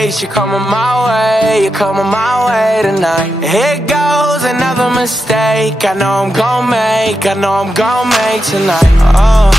face. You're coming my way, you're coming my way tonight. Here goes another mistake. I know I'm gon' make, I know I'm gon' make tonight. Oh,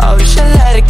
oh, you should let it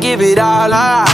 give it all up.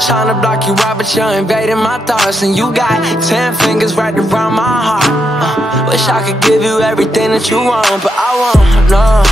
Tryna block you out, but you're invading my thoughts. And you got ten fingers right around my heart. Uh, wish I could give you everything that you want, but I won't, no.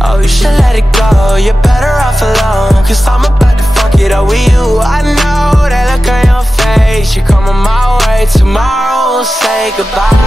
Oh, you should let it go. You're better off alone. Cause I'm about to fuck it up with you. I know that look on your face. You're coming my way. Tomorrow say goodbye.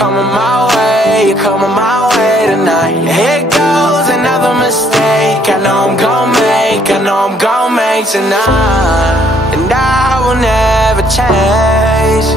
Coming my way, you're coming my way tonight. Here goes another mistake. I know I'm gon' make, I know I'm gon' make tonight, and I will never change.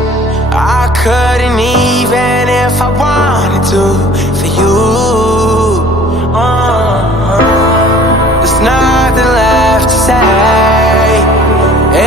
I couldn't even if I wanted to for you. Uh, there's nothing left to say.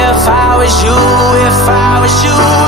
If I was you, if I was you,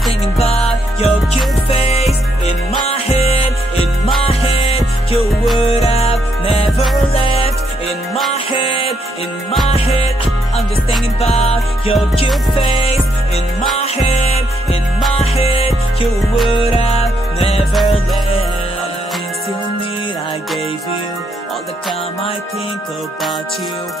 about your cute face. In my head, in my head, you would have never left. All the things you need, I gave you. All the time I think about you.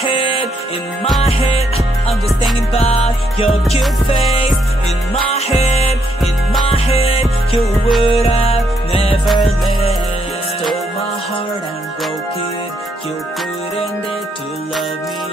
Head, in my head, I'm just thinking about your cute face. In my head, in my head, you would have never left. You stole my heart and broke it. You couldn't dare to love me.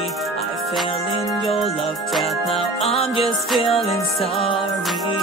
I fell in your love trap. Now I'm just feeling sorry.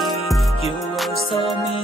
You were so mean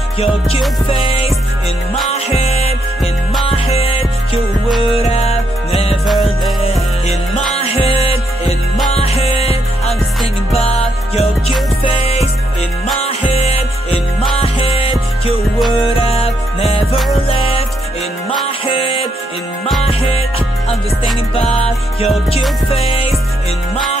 your cute face. In my head, in my head, you would have never left. In my head, in my head, I'm just thinking about your cute face. In my head, in my head, you would have never left. In my head, in my head, I'm just thinking about your cute face. In my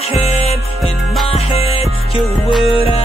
head, in my head, you would have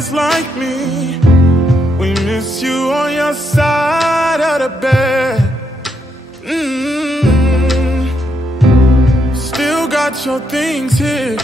just like me. We miss you on your side of the bed. Mm-hmm. Still got your things here.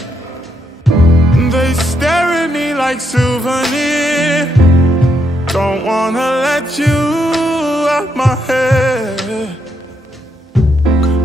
They stare at me like souvenir. Don't wanna let you out my head.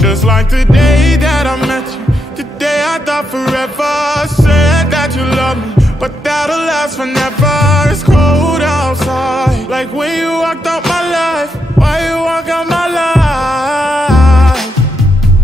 Just like the day that I met you. The day I thought forever. Said that you love me. But that'll last forever. It's cold outside. Like when you walked out my life. Why you walk out my life?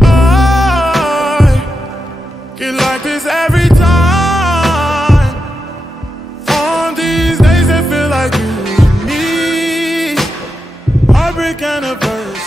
I get like this every time. On these days that feel like you and me. Heartbreak anniversary. Cause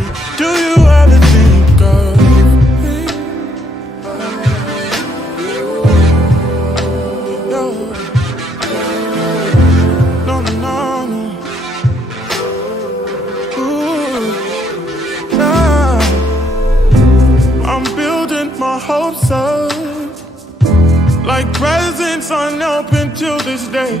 presents unopened till this day.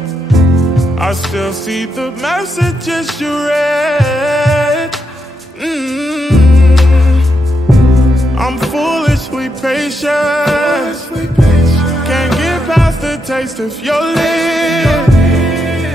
I still see the messages you read. Mm. I'm foolishly patient. Can't get past the taste of your lips.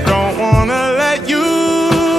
Don't wanna let you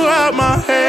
out my head.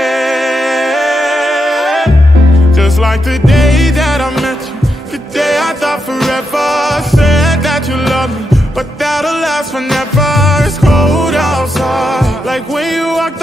Just like the day that I met you, the day I thought forever. Said that you love me, but that'll last forever. It's cold outside, like when you walked